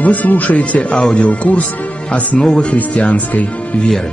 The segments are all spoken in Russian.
Вы слушаете аудиокурс «Основы христианской веры».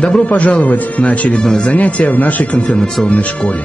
Добро пожаловать на очередное занятие в нашей конфирмационной школе.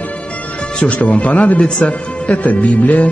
Все, что вам понадобится, это Библия,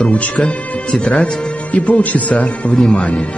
ручка, тетрадь и полчаса внимания.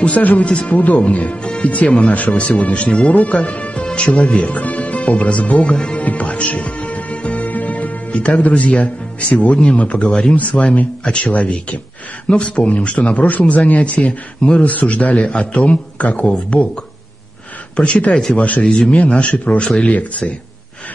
Усаживайтесь поудобнее, и тема нашего сегодняшнего урока – «Человек. Образ Бога и падший». Итак, друзья, сегодня мы поговорим с вами о человеке. Но вспомним, что на прошлом занятии мы рассуждали о том, каков Бог. Прочитайте ваше резюме нашей прошлой лекции.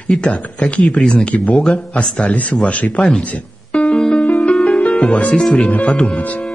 Итак, какие признаки Бога остались в вашей памяти? У вас есть время подумать.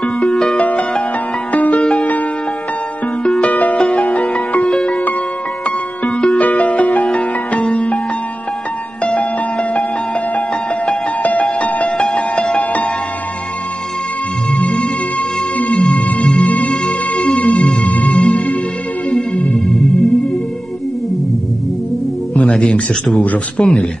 Надеемся, что вы уже вспомнили.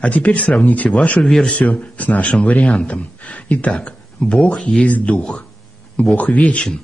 А теперь сравните вашу версию с нашим вариантом. Итак, Бог есть Дух. Бог вечен.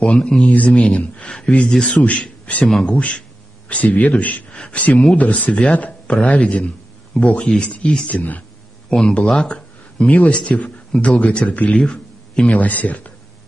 Он неизменен, вездесущ, всемогущ, всеведущ, всемудр, свят, праведен. Бог есть истина. Он благ, милостив, долготерпелив и милосерд.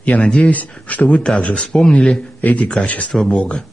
Я надеюсь, что вы также вспомнили эти качества Бога.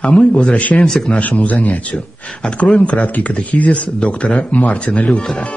А мы возвращаемся к нашему занятию. Откроем краткий катехизис доктора Мартина Лютера.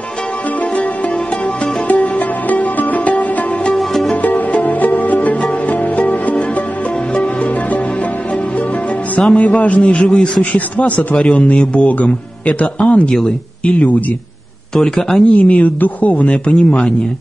Самые важные живые существа, сотворенные Богом, это ангелы и люди. Только они имеют духовное понимание.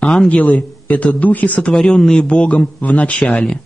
Ангелы – это духи, сотворенные Богом в начале.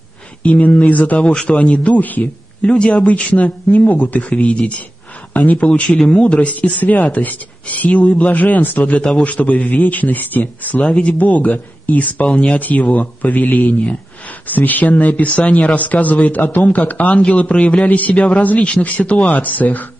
Именно из-за того, что они духи, люди обычно не могут их видеть. Они получили мудрость и святость, силу и блаженство для того, чтобы в вечности славить Бога и исполнять Его повеления. Священное Писание рассказывает о том, как ангелы проявляли себя в различных ситуациях.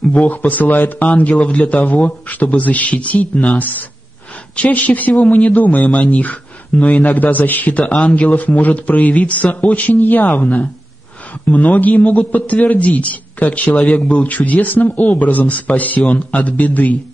Бог посылает ангелов для того, чтобы защитить нас. Чаще всего мы не думаем о них, но иногда защита ангелов может проявиться очень явно. Многие могут подтвердить, как человек был чудесным образом спасен от беды.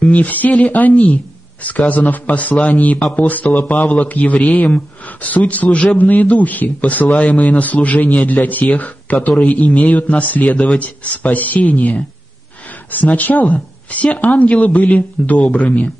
Не все ли они, сказано в послании апостола Павла к евреям, суть служебные духи, посылаемые на служение для тех, которые имеют наследовать спасение? Сначала все ангелы были добрыми,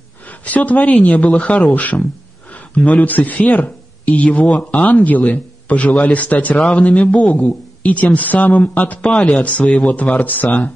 все творение было хорошим, но Люцифер и его ангелы пожелали стать равными Богу и тем самым отпали от своего Творца.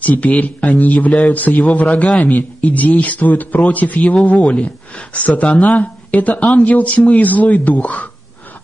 Теперь они являются его врагами и действуют против его воли. Сатана — это ангел тьмы и злой дух.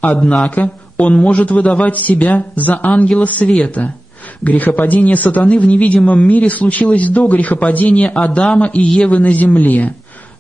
Однако он может выдавать себя за ангела света. Грехопадение сатаны в невидимом мире случилось до грехопадения Адама и Евы на земле.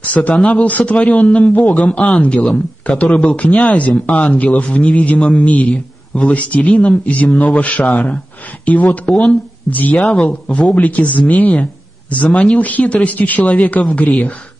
Сатана был сотворенным Богом ангелом, который был князем ангелов в невидимом мире, властелином земного шара. И вот он, дьявол в облике змея, заманил хитростью человека в грех.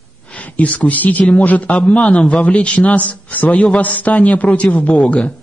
Искуситель может обманом вовлечь нас в свое восстание против Бога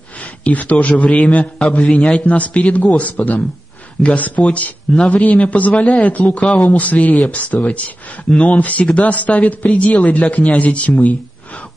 и в то же время обвинять нас перед Господом. Господь на время позволяет лукавому свирепствовать, но Он всегда ставит пределы для князя тьмы.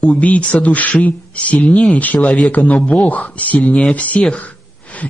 Убийца души сильнее человека, но Бог сильнее всех.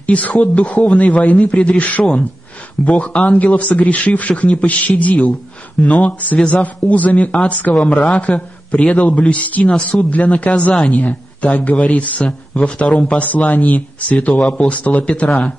Исход духовной войны предрешен. Бог ангелов согрешивших не пощадил, но, связав узами адского мрака, предал блюсти на суд для наказания, так говорится во втором послании святого апостола Петра.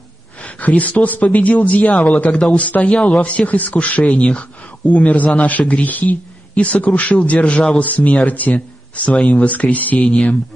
Христос победил дьявола, когда устоял во всех искушениях, умер за наши грехи и сокрушил державу смерти своим воскресением.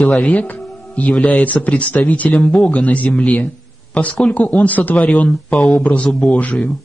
Человек является представителем Бога на земле, поскольку он сотворен по образу Божию.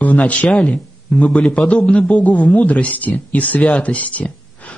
Вначале мы были подобны Богу в мудрости и святости,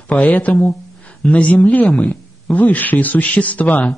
поэтому на земле мы — высшие существа,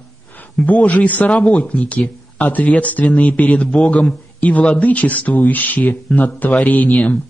Божьи соработники, ответственные перед Богом и владычествующие над творением.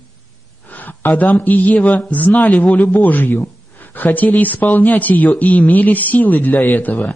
Адам и Ева знали волю Божью, хотели исполнять ее и имели силы для этого.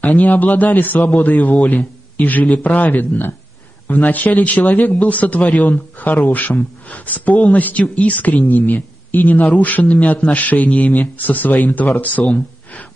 Они обладали свободой воли и жили праведно. Вначале человек был сотворен хорошим, с полностью искренними и ненарушенными отношениями со своим Творцом.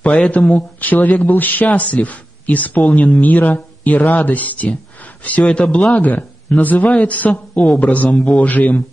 Поэтому человек был счастлив, исполнен мира и радости. Все это благо называется образом Божиим.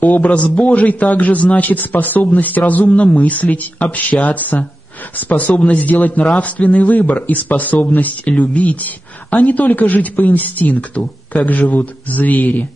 Образ Божий также значит способность разумно мыслить, общаться, способность делать нравственный выбор и способность любить, а не только жить по инстинкту, как живут звери.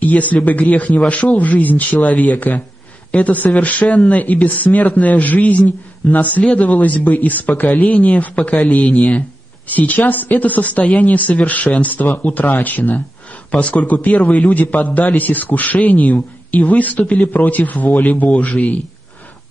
Если бы грех не вошел в жизнь человека, эта совершенная и бессмертная жизнь наследовалась бы из поколения в поколение. Сейчас это состояние совершенства утрачено, поскольку первые люди поддались искушению и выступили против воли Божией.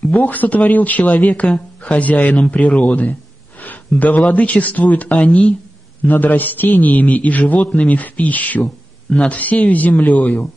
Бог сотворил человека хозяином природы. Да владычествуют они над растениями и животными в пищу, над всею землею.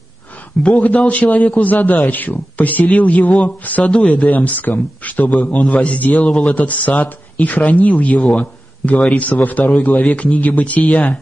Бог дал человеку задачу, поселил его в саду Эдемском, чтобы он возделывал этот сад и хранил его, говорится во второй главе книги «Бытия».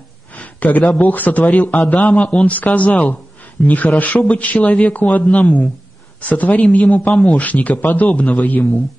Когда Бог сотворил Адама, Он сказал, «Нехорошо быть человеку одному, сотворим ему помощника, подобного ему».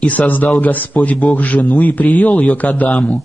И создал Господь Бог жену и привел ее к Адаму.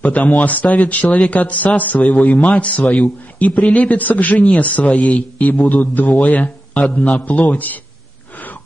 Потому оставит человек отца своего и мать свою, и прилепится к жене своей, и будут двое, одна плоть.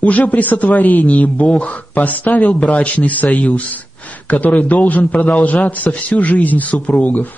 Уже при сотворении Бог поставил брачный союз, который должен продолжаться всю жизнь супругов.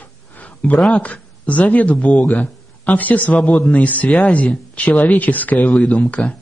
Брак — завет Бога, а все свободные связи — человеческая выдумка.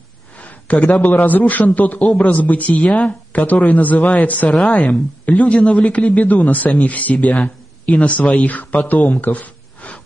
Когда был разрушен тот образ бытия, который называется раем, люди навлекли беду на самих себя и на своих потомков.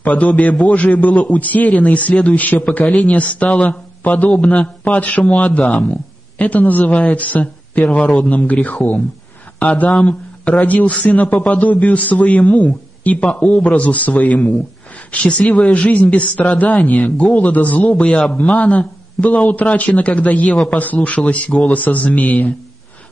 Подобие Божие было утеряно, и следующее поколение стало подобно падшему Адаму. Это называется первородным грехом. Адам родил сына по подобию своему и по образу своему. Счастливая жизнь без страдания, голода, злобы и обмана — была утрачена, когда Ева послушалась голоса змея.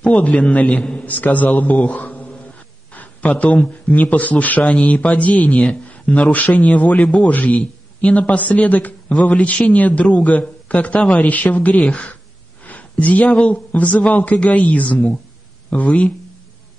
«Подлинно ли?» — сказал Бог. Потом непослушание и падение, нарушение воли Божьей и напоследок вовлечение друга, как товарища в грех. Дьявол взывал к эгоизму. Вы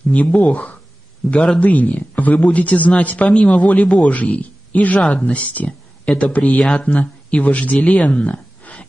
не Бог, гордыне. Вы будете знать помимо воли Божьей и жадности. Это приятно и вожделенно.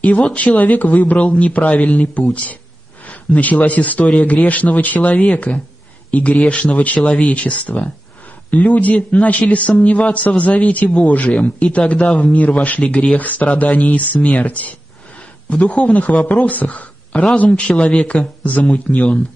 И вот человек выбрал неправильный путь. Началась история грешного человека и грешного человечества. Люди начали сомневаться в завете Божием, и тогда в мир вошли грех, страдания и смерть. В духовных вопросах разум человека замутнен.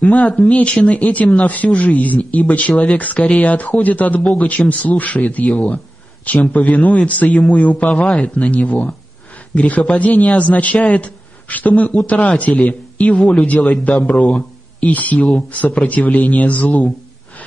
Мы отмечены этим на всю жизнь, ибо человек скорее отходит от Бога, чем слушает Его, чем повинуется Ему и уповает на Него. Грехопадение означает, что мы утратили и волю делать добро, и силу сопротивления злу.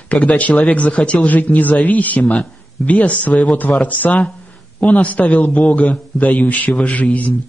Когда человек захотел жить независимо, без своего Творца, он оставил Бога, дающего жизнь.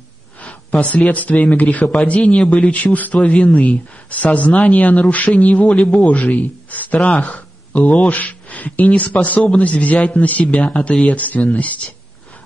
Последствиями грехопадения были чувство вины, сознание о нарушении воли Божией, страх, ложь и неспособность взять на себя ответственность.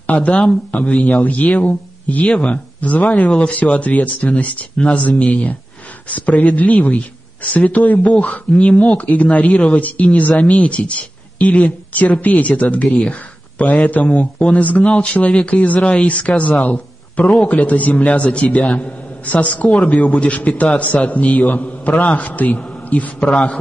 Адам обвинял Еву, Ева взваливала всю ответственность на змея. Справедливый, святой Бог не мог игнорировать и не заметить или терпеть этот грех. Поэтому он изгнал человека из рая и сказал, «Проклята земля за тебя, со скорбью будешь питаться от нее, прах ты, и в прах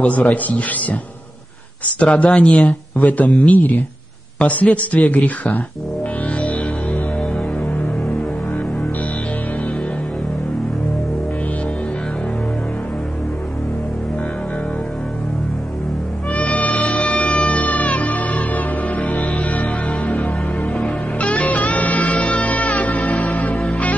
возвратишься». Страдания в этом мире – последствия греха.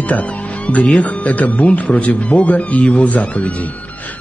Итак, грех – это бунт против Бога и Его заповедей.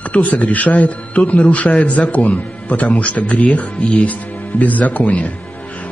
Кто согрешает, тот нарушает закон, потому что грех есть беззаконие.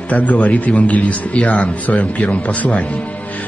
Так говорит евангелист Иоанн в своем первом послании.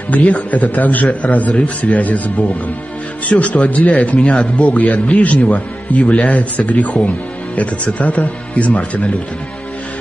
Грех – это также разрыв связи с Богом. Все, что отделяет меня от Бога и от ближнего, является грехом. Это цитата из Мартина Лютера.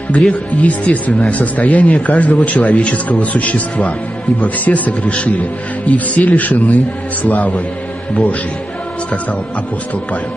Грех – естественное состояние каждого человеческого существа, ибо все согрешили и все лишены славы Божьей, сказал апостол Павел.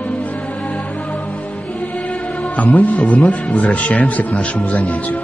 А мы вновь возвращаемся к нашему занятию.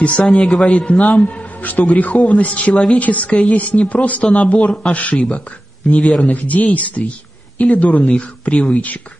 Писание говорит нам, что греховность человеческая есть не просто набор ошибок, неверных действий или дурных привычек.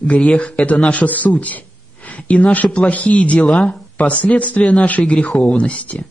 Грех – это наша суть, и наши плохие дела – последствия нашей греховности.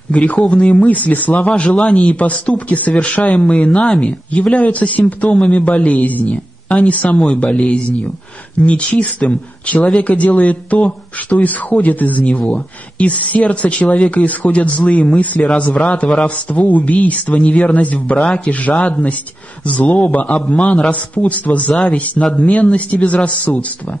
Греховные мысли, слова, желания и поступки, совершаемые нами, являются симптомами болезни – а не самой болезнью. Нечистым человека делает то, что исходит из него. Из сердца человека исходят злые мысли, разврат, воровство, убийство, неверность в браке, жадность, злоба, обман, распутство, зависть, надменность и безрассудство.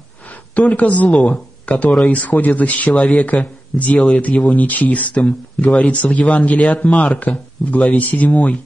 Только зло, которое исходит из человека, делает его нечистым, говорится в Евангелии от Марка в главе 7.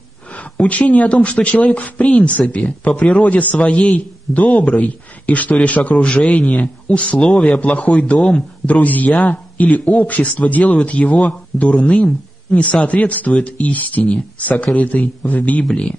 Учение о том, что человек в принципе, по природе своей, добрый, и что лишь окружение, условия, плохой дом, друзья или общество делают его дурным, не соответствует истине, сокрытой в Библии.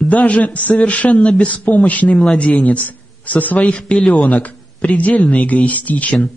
Даже совершенно беспомощный младенец со своих пеленок предельно эгоистичен.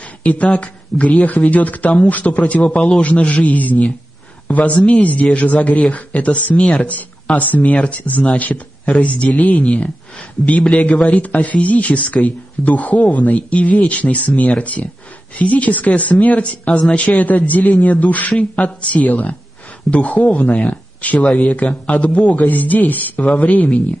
Итак, грех ведет к тому, что противоположно жизни – Возмездие же за грех – это смерть, а смерть значит разделение. Библия говорит о физической, духовной и вечной смерти. Физическая смерть означает отделение души от тела, духовная – человека от Бога здесь, во времени.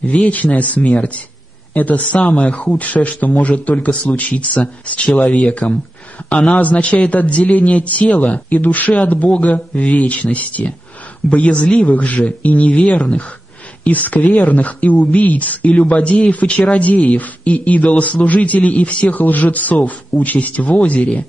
Вечная смерть – это самое худшее, что может только случиться с человеком. Она означает отделение тела и души от Бога в вечности. Боязливых же и неверных, и скверных, и убийц, и любодеев, и чародеев, и идолослужителей, и всех лжецов участь в озере,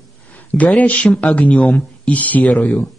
горящим огнем и серою.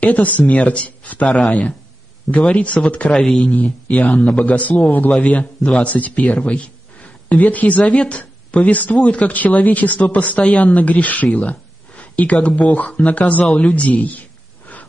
Это смерть вторая. Говорится в Откровении Иоанна Богослова в главе 21. Ветхий Завет повествует, как человечество постоянно грешило, и как Бог наказал людей.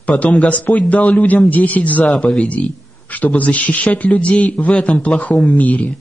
Потом Господь дал людям десять заповедей, чтобы защищать людей в этом плохом мире.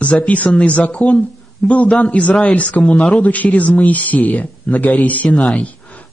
Записанный закон был дан израильскому народу через Моисея на горе Синай.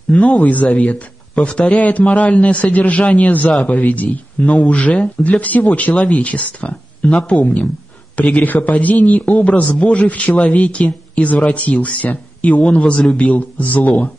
Новый Завет повторяет моральное содержание заповедей, но уже для всего человечества. Напомним, при грехопадении образ Божий в человеке извратился, и он возлюбил зло.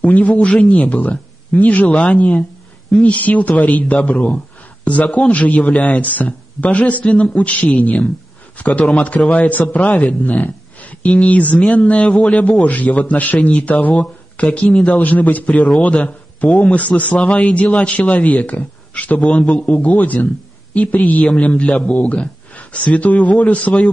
У него уже не было ни желания, ни сил творить добро. Закон же является божественным учением, в котором открывается праведная и неизменная воля Божья в отношении того, какими должны быть природа, помыслы, слова и дела человека, чтобы он был угоден и приемлем для Бога. Святую волю свою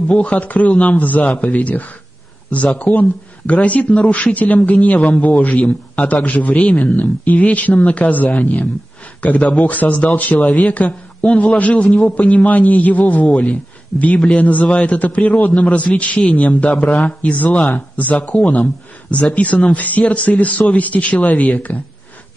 Бог открыл нам в заповедях. Закон грозит нарушителям гневом Божьим, а также временным и вечным наказанием. Когда Бог создал человека, Он вложил в него понимание Его воли. Библия называет это природным развлечением добра и зла, законом, записанным в сердце или совести человека.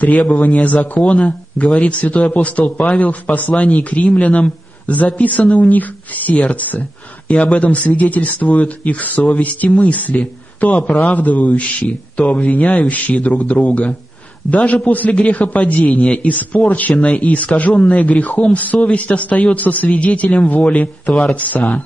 Требования закона, говорит святой апостол Павел в послании к римлянам, записаны у них в сердце, и об этом свидетельствуют их совесть и мысли, то оправдывающие, то обвиняющие друг друга. Даже после грехопадения, испорченная и искаженная грехом, совесть остается свидетелем воли Творца.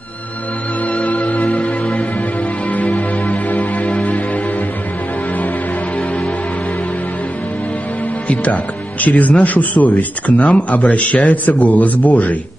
Итак, через нашу совесть к нам обращается голос Божий –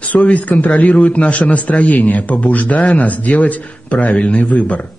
Совесть контролирует наше настроение, побуждая нас делать правильный выбор.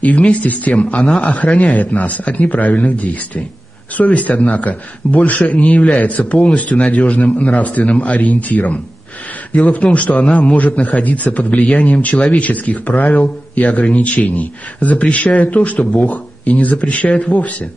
И вместе с тем она охраняет нас от неправильных действий. Совесть, однако, больше не является полностью надежным нравственным ориентиром. Дело в том, что она может находиться под влиянием человеческих правил и ограничений, запрещая то, что Бог и не запрещает вовсе.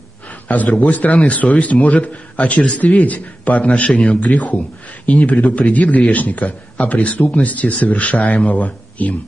А с другой стороны, совесть может очерстветь по отношению к греху и не предупредит грешника о преступности, совершаемого им.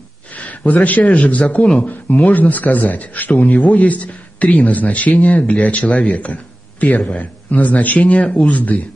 Возвращаясь же к закону, можно сказать, что у него есть три назначения для человека. Первое – назначение узды.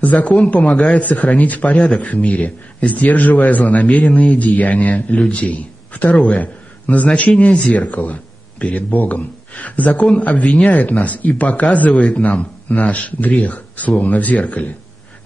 Закон помогает сохранить порядок в мире, сдерживая злонамеренные деяния людей. Второе – назначение зеркала перед Богом. Закон обвиняет нас и показывает нам наш грех, словно в зеркале.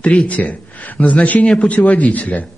Третье – назначение путеводителя.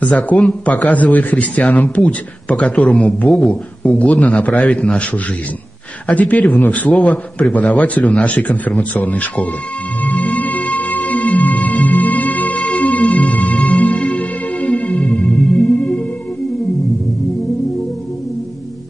Закон показывает христианам путь, по которому Богу угодно направить нашу жизнь. А теперь вновь слово преподавателю нашей конфирмационной школы.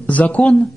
Закон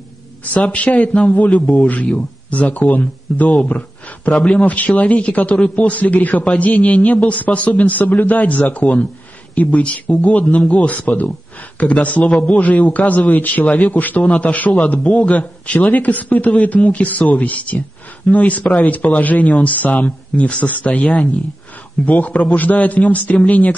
сообщает нам волю Божью. Закон добр. Проблема в человеке, который после грехопадения не был способен соблюдать закон и быть угодным Господу. Когда Слово Божие указывает человеку, что он отошел от Бога, человек испытывает муки совести, но исправить положение он сам не в состоянии. Бог пробуждает в нем стремление к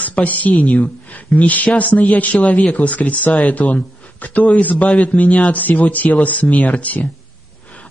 спасению. «Несчастный я человек!» — восклицает он — кто избавит меня от всего тела смерти?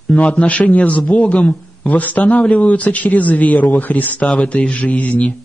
Но отношения с Богом восстанавливаются через веру во Христа в этой жизни.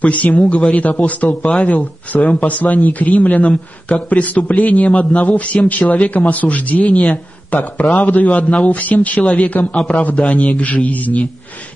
Посему, говорит апостол Павел в своем послании к римлянам, как преступлением одного всем человеком осуждения, так правдою одного всем человеком оправдание к жизни.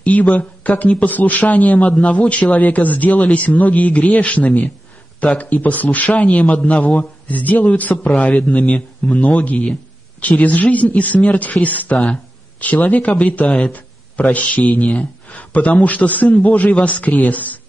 Ибо, как непослушанием одного человека сделались многие грешными, так и послушанием одного сделаются праведными многие. Через жизнь и смерть Христа человек обретает прощение, потому что Сын Божий воскрес,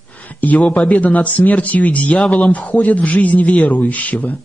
Его победа над смертью и дьяволом входит в жизнь верующего.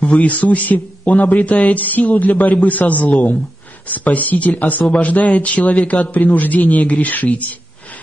В Иисусе Он обретает силу для борьбы со злом, Спаситель освобождает человека от принуждения грешить,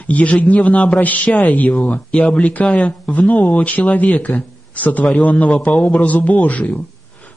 ежедневно обращая его и облекая в нового человека, сотворенного по образу Божию.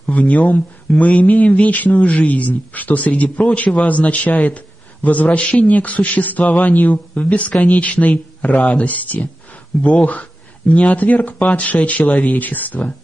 В нем мы имеем вечную жизнь, что среди прочего означает возвращение к существованию в бесконечной радости. Бог не отверг падшее человечество.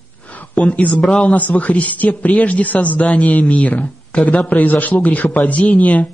Он избрал нас во Христе прежде создания мира. Когда произошло грехопадение,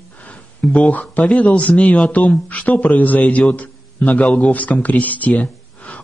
Бог поведал змею о том, что произойдет на Голговском кресте.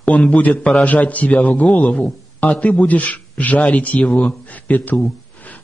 Он будет поражать тебя в голову, а ты будешь жалить его в пету.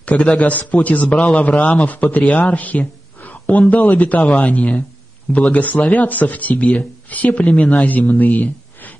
Когда Господь избрал Авраама в патриархе, Он дал обетование «Благословятся в тебе все племена земные».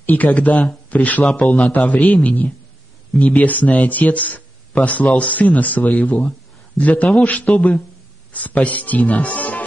И когда пришла полнота времени, Небесный Отец послал Сына Своего для того, чтобы спасти нас».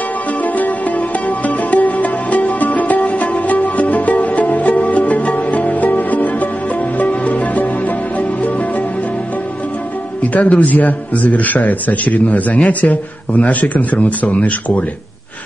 Итак, друзья, завершается очередное занятие в нашей конфирмационной школе.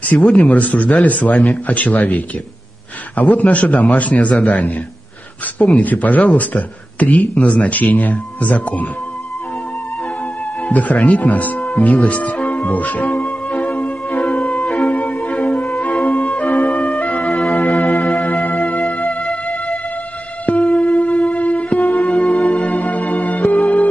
Сегодня мы рассуждали с вами о человеке. А вот наше домашнее задание. Вспомните, пожалуйста, три назначения закона. Да хранит нас милость Божия.